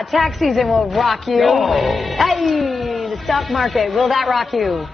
Yeah, tax season will rock you. Oh. Hey, the stock market, will that rock you? All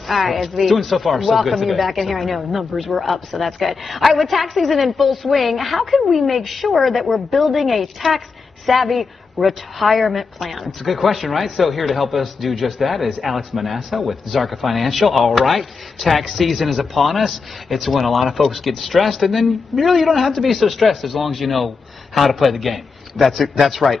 right, as we Doing so far so good welcome you back in here. I know numbers were up, so that's good. All right, with tax season in full swing, how can we make sure that we're building a tax-savvy retirement plan? It's a good question, right? So here to help us do just that is Alex Menassa with Szarka Financial. All right, tax season is upon us. It's when a lot of folks get stressed, and then really you don't have to be so stressed as long as you know how to play the game. That's it, that's right.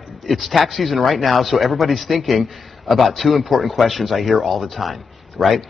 It's tax season right now, so everybody's thinking about two important questions I hear all the time, right?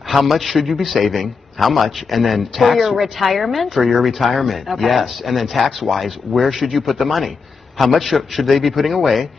How much should you be saving? How much? And then For tax your retirement? for your retirement. Okay. Yes. And then tax-wise, where should you put the money? How much should, should they be putting away?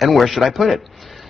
And where should I put it?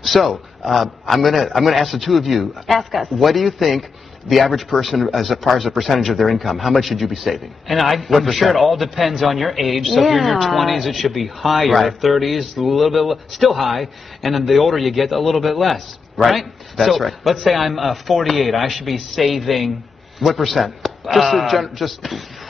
So uh, I'm gonna I'm gonna ask the two of you. Ask us. What do you think the average person, as far as a percentage of their income, how much should you be saving? And I, I'm sure it all depends on your age. So if you're in your 20s, it should be higher. Right. 30s, a little bit, still high. And then the older you get, a little bit less. Right. That's so right. let's say I'm uh, 48. I should be saving What percent? Just a gen- just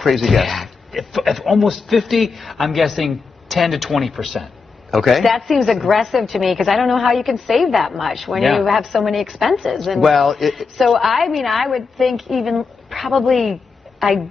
crazy guess. if, if almost 50, I'm guessing 10 to 20 percent. Okay. That seems aggressive to me because I don't know how you can save that much when Yeah. you have so many expenses. And Well, it, so I mean, I would think even probably I,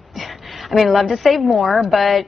I mean, love to save more, but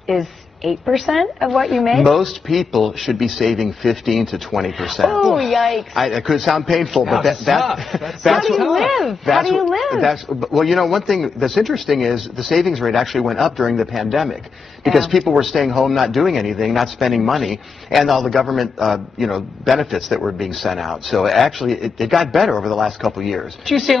is eight percent of what you make? most people should be saving 15 to 20 percent. Oh yikes! I, it could sound painful, but that, That's that, tough. That's How do you tough. live? How That's do you live? That's well, you know, one thing that's interesting is the savings rate actually went up during the pandemic because Yeah. people were staying home, not doing anything, not spending money, and all the government, uh, you know, benefits that were being sent out. So actually, it, it got better over the last couple of years. Do you see how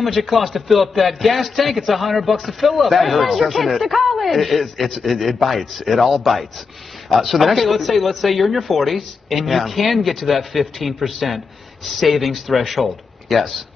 much it costs to fill up that gas tank? It's a hundred bucks to fill up. That now. hurts, your doesn't kids it? to college. It, it's, it's, it, it bites. It all bites. Uh, so the Okay, next, let's say let's say you're in your 40s and Yeah. you can get to that 15% savings threshold. yes.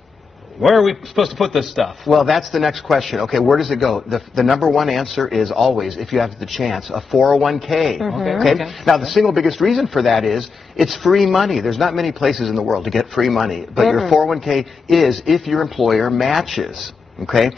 Where are we supposed to put this stuff? Well, that's the next question. Okay, where does it go? The, the number one answer is always, if you have the chance, a 401k. Mm-hmm. Okay, Okay. okay. Now, the single biggest reason for that is it's free money. There's not many places in the world to get free money, but your 401k is if your employer matches. Okay.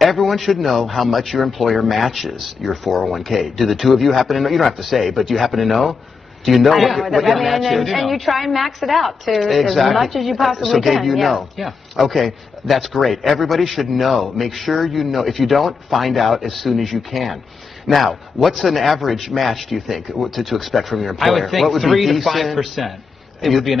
Everyone should know how much your employer matches your 401k. Do the two of you happen to know? You don't have to say, but do you happen to know? Do you know I what, know what what that- your I mean, match and, is? and you try and max it out to as much as you possibly can. so can. Gabe, you yeah. know. Yeah. Okay, that's great. Everybody should know. Make sure you know. If you don't, find out as soon as you can. Now, what's an average match, do you think, to, to expect from your employer? I employer? would think what would three be to five decent? percent. It You- would be an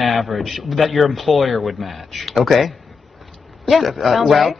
average that your employer would match. Okay. Yeah, Uh, sounds well, right.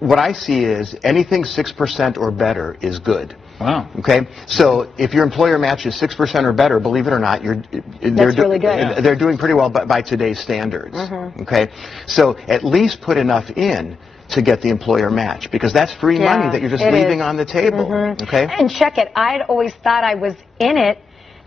What I see is anything 6% or better is good. Wow. Okay, so if your employer matches six percent or better, believe it or not, you're uh, they're That's really good. Yeah. They're doing pretty well by, by today's standards. Mm-hmm. Okay, so at least put enough in to get the employer match because that's free Yeah, money that you're just leaving is. on the table. Mm-hmm. Okay, And check it. I'd always thought I was in it,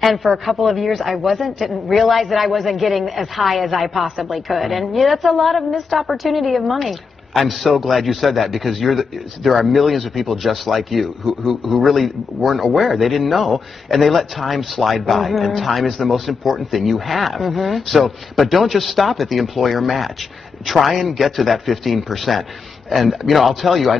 and for a couple of years I wasn't. Didn't realize that I wasn't getting as high as I possibly could. Mm-hmm. And yeah, that's a lot of missed opportunity of money. I'm so glad you said that because you're the, there are millions of people just like you who, who, who really weren't aware. They didn't know, and they let time slide by. Mm-hmm. And time is the most important thing you have. So, but don't just stop at the employer match. Try and get to that 15 percent. And you know, I'll tell you, I,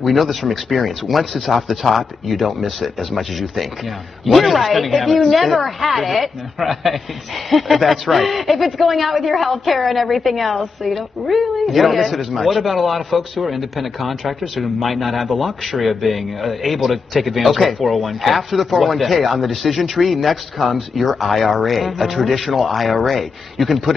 we know this from experience. Once it's off the top, you don't miss it as much as you think. Yeah. You're Your right. spending If you habits. never had it, Right. That's right. if it's going out with your health care and everything else, so you don't really. You don't need miss it as much. What about a lot of folks who are independent contractors who might not have the luxury of being uh, able to take advantage Okay. of a 401k? After the What 401k, then? on the decision tree, next comes your IRA, Mm-hmm. a traditional IRA. You can put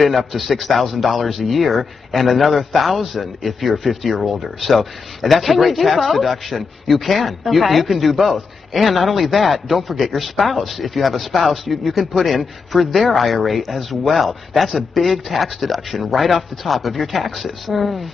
in up to $6,000 a year and another 1000 if you're 50 or older. So and that's Can a great tax both? deduction. You can. You, Okay. you can do both. And not only that, don't forget your spouse. If you have a spouse, you, you can put in for their IRA as well. That's a big tax deduction right off the top of your taxes. Mm.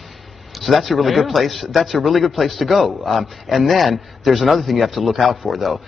So that's a really good place. That's a really good place to go. Um, and then there's another thing you have to look out for, though.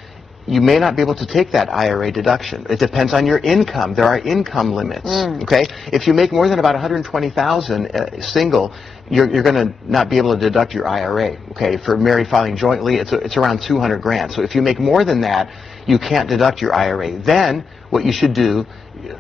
You may not be able to take that IRA deduction. It depends on your income. There are income limits. Mm. Okay, if you make more than about 120,000 uh, single, you're, you're going to not be able to deduct your IRA. Okay, for married filing jointly, it's, it's around 200 grand. So if you make more than that, you can't deduct your IRA. Then what you should do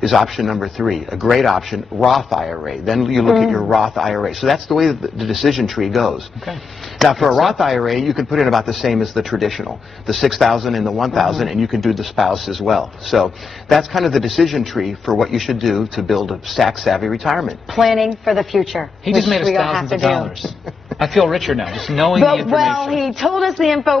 is option number three, a great option, Roth IRA. Then you look at your mm. Roth IRA. So that's the way the, the decision tree goes. Okay. Now for a Roth IRA, you can put in about the same as the traditional, the 6,000 and the 1,000, mm-hmm. and you can do the spouse as well. So that's kind of the decision tree for what you should do to build a tax-savvy retirement. Planning for the future. He just made us we all have thousands of dollars. I feel richer now, just knowing the But, information. well, he told us the info.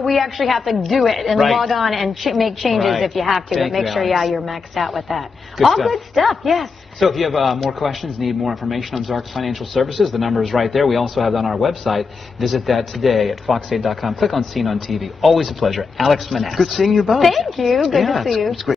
We actually have to do it and Right. log on and ch- make changes Right. if you have to. Thank but make sure, Alex. yeah, you're maxed out with that. Good All stuff. good stuff. Yes. So if you have uh, more questions, need more information on Szarka Financial Services, the number is right there. We also have it on our website. Visit that today at fox8.com. Click on Scene on TV. Always a pleasure. Alex Menassa. Good seeing you both. Thank you. Good Yeah, to see it's- you. it's great.